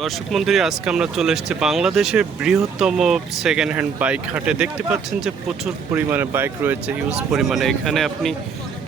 দর্শক মন্দিরে আজকে আমরা চলে এসেছি বাংলাদেশের বৃহত্তম সেকেন্ড হ্যান্ড বাইক হাটে। দেখতে পাচ্ছেন যে প্রচুর পরিমাণে বাইক রয়েছে হিউজ পরিমাণে। এখানে আপনি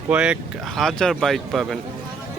কয়েক হাজার বাইক পাবেন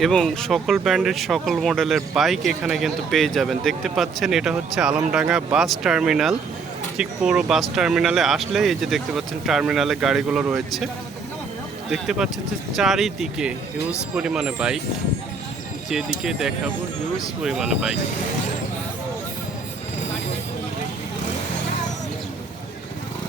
এবং সকল ব্র্যান্ডের সকল মডেলের বাইক এখানে কিন্তু পেয়ে যাবেন। দেখতে পাচ্ছেন, এটা হচ্ছে আলমডাঙ্গা বাস টার্মিনাল। ঠিক পুরো বাস টার্মিনালে আসলে এই যে দেখতে পাচ্ছেন, টার্মিনালে গাড়িগুলো রয়েছে। দেখতে পাচ্ছেন যে চারিদিকে হিউজ পরিমাণে বাইক যেদিকে দেখাবো হিউজ পরিমাণে বাইক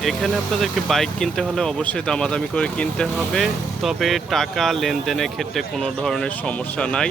এখানে আপনাদেরকে বাইক কিনতে হলে অবশ্যই দামাদামি করে কিনতে হবে, তবে টাকা লেনদেনের ক্ষেত্রে কোনো ধরনের সমস্যা নাই।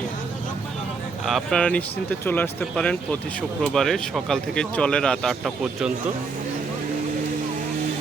আপনারা নিশ্চিন্তে চলে আসতে পারেন প্রতি শুক্রবারে সকাল থেকে চলে রাত আটটা পর্যন্ত।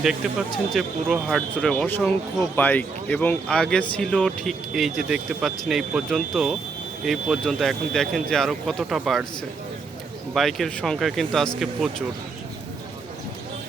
দেখতে পাচ্ছেন যে পুরো হাট জুড়ে অসংখ্য বাইক এবং আগে ছিল ঠিক এই যে দেখতে পাচ্ছেন এই পর্যন্ত এই পর্যন্ত। এখন দেখেন যে আরও কতটা বাড়ছে। বাইকের সংখ্যা কিন্তু আজকে প্রচুর।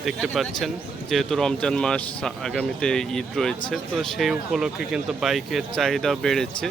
দেখতে পাচ্ছেন। যেহেতু রমজান মাস আগামীতে ঈদ রয়েছে, তো সেই উপলক্ষে কিন্তু বাইকের চাহিদা বেড়েছে।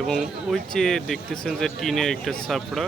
এবং ওই যে দেখতেছেন যে টিনের একটা ছাপড়া,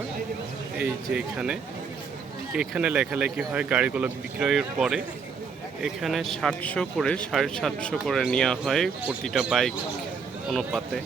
এই যে এখানে। এখানে লেখালেখি হয় গাড়িগুলো বিক্রয়ের পরে। এখানে সাতশো করে, সাড়ে সাতশো করে নেওয়া হয় প্রতিটা বাইক অনুপাতে।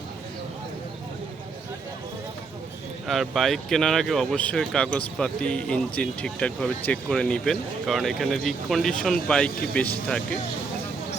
আর বাইক কেনার আগে অবশ্যই কাগজপাতি, ইঞ্জিন ঠিকঠাকভাবে চেক করে নেবেন, কারণ এখানে রিকন্ডিশন বাইকই বেশি থাকে।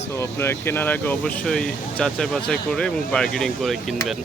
সো আপনারা কেনার আগে অবশ্যই যাচাই বাছাই করে এবং বার্গেনিং করে কিনবেন।